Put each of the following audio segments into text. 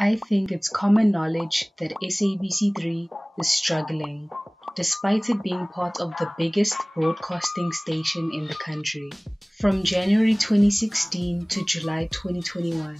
I think it's common knowledge that SABC3 is struggling, despite it being part of the biggest broadcasting station in the country. From January 2016 to July 2021,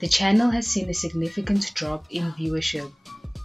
the channel has seen a significant drop in viewership,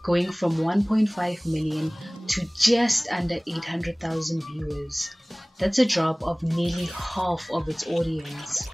going from 1.5 million to just under 800,000 viewers. That's a drop of nearly half of its audience.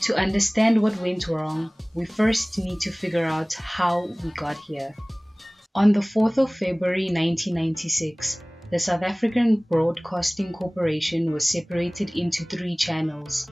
To understand what went wrong, we first need to figure out how we got here. On the 4th of February 1996, the South African Broadcasting Corporation was separated into three channels.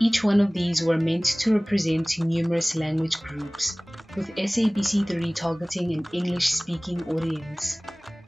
Each one of these were meant to represent numerous language groups, with SABC3 targeting an English speaking audience.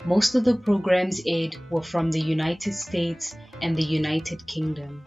Most of the programs aired were from the United States and the United Kingdom.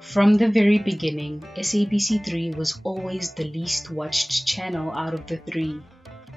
From the very beginning, SABC3 was always the least watched channel out of the three.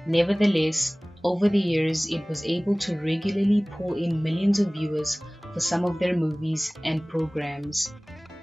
Nevertheless, over the years, it was able to regularly pull in millions of viewers for some of their movies and programs.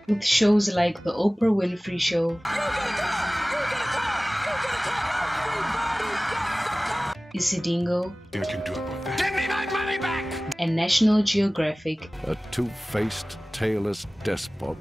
With shows like The Oprah Winfrey Show, Isidingo, and National Geographic, a two faced, tailless despot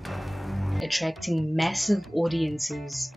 attracting massive audiences.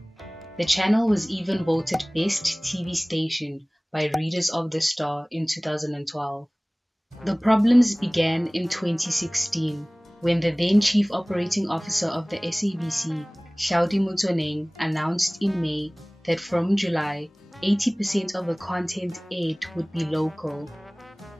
The channel was even voted Best TV Station by Readers of the Star in 2012. The problems began in 2016 when the then Chief Operating Officer of the SABC, Hlaudi Motsoeneng, announced in May that from July, 80% of the content aired would be local.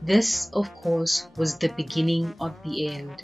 This, of course, was the beginning of the end.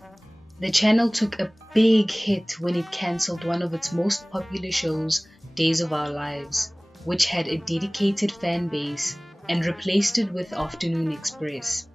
The channel took a big hit when it cancelled one of its most popular shows, Days of Our Lives, which had a dedicated fan base, and replaced it with Afternoon Express.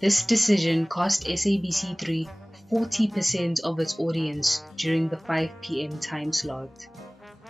This decision cost SABC3 40% of its audience during the 5 pm time slot.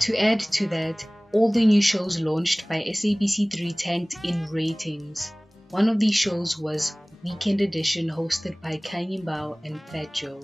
To add to that, all the new shows launched by SABC3 tanked in ratings. One of these shows was Weekend Edition hosted by Khanyi Mbau and Fat Joe.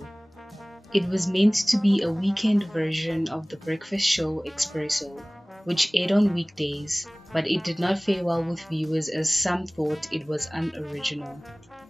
It was meant to be a weekend version of the breakfast show Expresso, which aired on weekdays, but it did not fare well with viewers as some thought it was unoriginal.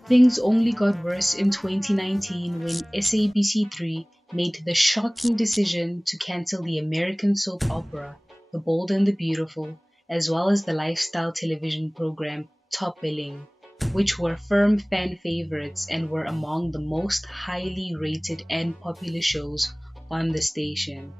Things only got worse in 2019 when SABC3 made the shocking decision to cancel the American soap opera The Bold and the Beautiful, as well as the lifestyle television program Top Billing which were firm fan favorites and were among the most highly rated and popular shows on the station.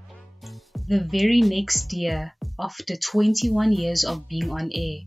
The very next year, after 21 years of being on air,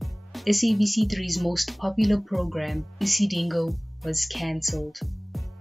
SABC3's most popular program, Isidingo, was cancelled.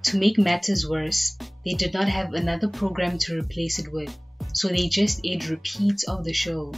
To make matters worse, they did not have another program to replace it with, so they just aired repeats of the show.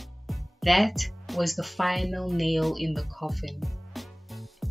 That was the final nail in the coffin.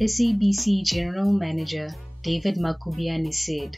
SABC General Manager David Makubyane said,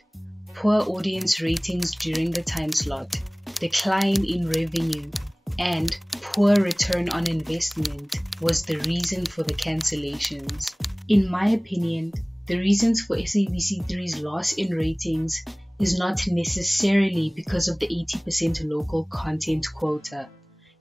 Poor audience ratings during the time slot, decline in revenue, and poor return on investment was the reason for the cancellations. In my opinion, the reasons for SABC3's loss in ratings is not necessarily because of the 80% local content quota,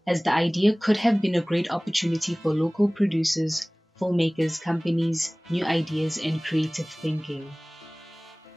as the idea could have been a great opportunity for local producers filmmakers, companies, new ideas, and creative thinking.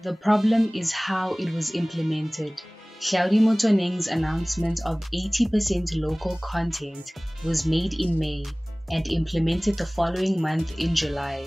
The problem is how it was implemented. Hlaudi Motsoeneng's announcement of 80% local content was made in May and implemented the following month in July.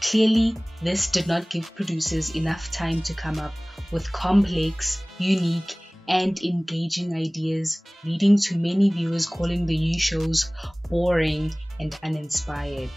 Clearly, this did not give producers enough time to come up with complex, unique, and engaging ideas, leading to many viewers calling the new shows boring and uninspired.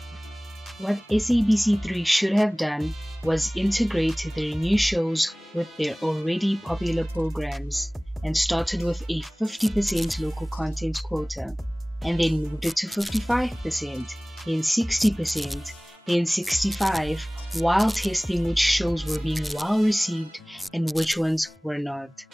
What SABC3 should have done was integrate their new shows with their already popular programs and started with a 50% local content quota and then moved it to 55%, then 60%, then 65 while testing which shows were being well received and which ones were not.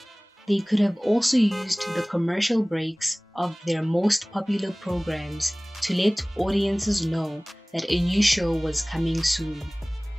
They could have also used the commercial breaks of their most popular programs to let audiences know that a new show was coming soon.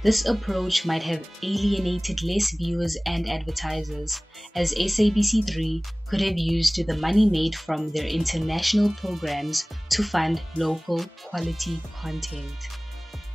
This approach might have alienated less viewers and advertisers, as SABC3 could have used the money made from their international programs to fund local quality content.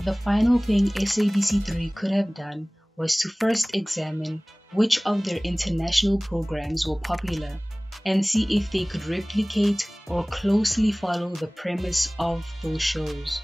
The final thing SABC3 could have done was to first examine which of their international programs were popular and see if they could replicate or closely follow the premise of those shows.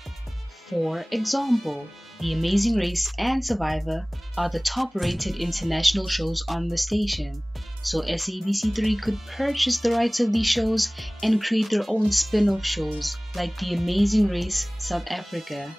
For example, The Amazing Race and Survivor are the top rated international shows on the station, so SABC3 could purchase the rights of these shows and create their own spin off shows like The Amazing Race South Africa.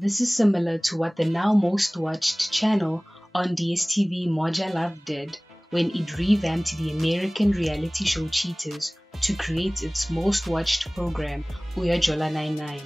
This is similar to what the now most watched channel on DSTV Moja Love did when it revamped the American reality show Cheaters to create its most watched program, Uyajola 99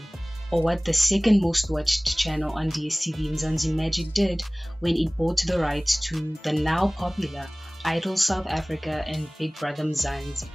or what the second most watched channel on DSTV Mzansi Magic did when it bought the rights to the now popular Idol South Africa and Big Brother Mzansi.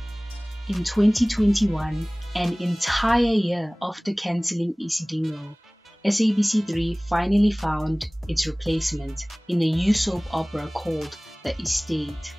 In 2021, an entire year after cancelling Isidingo, SABC3 finally found its replacement in a new soap opera called The Estate.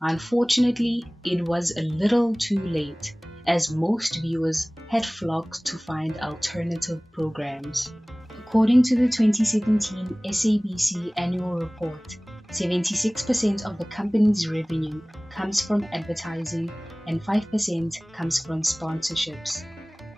Unfortunately, it was a little too late as most viewers had flocked to find alternative programs. According to the 2017 SABC annual report, 76% of the company's revenue comes from advertising and 5% comes from sponsorships.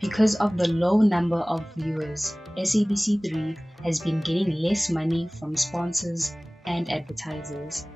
Because of the low number of viewers, SABC3 has been getting less money from sponsors and advertisers.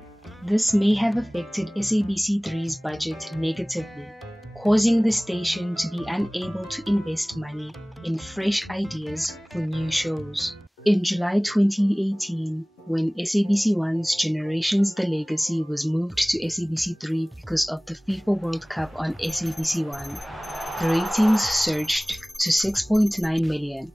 This may have affected SABC3's budget negatively causing the station to be unable to invest money in fresh ideas for new shows. In July 2018, when SABC1's Generations The Legacy was moved to SABC3 because of the FIFA World Cup on SABC1, the ratings surged to 6.9 million.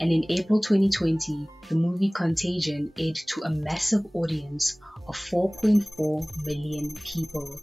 And in April 2020, the movie Contagion aired to a massive audience of 4.4 million people.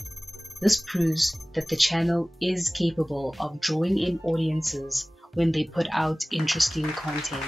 This proves that the channel is capable of drawing in audiences when they put out interesting content.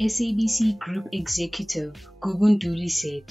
SABC Group Executive Gugun Duri said,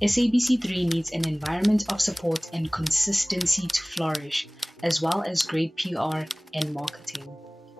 SABC3 needs an environment of support and consistency to flourish, as well as great PR and marketing.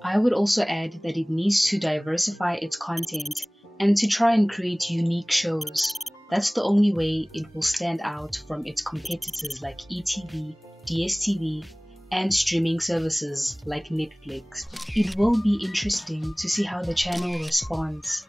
I would also add that it needs to diversify its content and to try and create unique shows. That's the only way it will stand out from its competitors like ETV DSTV, and streaming services like Netflix. It will be interesting to see how the channel responds.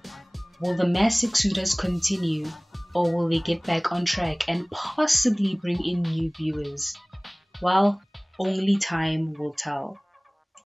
Will the mass exodus continue, or will they get back on track and possibly bring in new viewers? Well, only time will tell.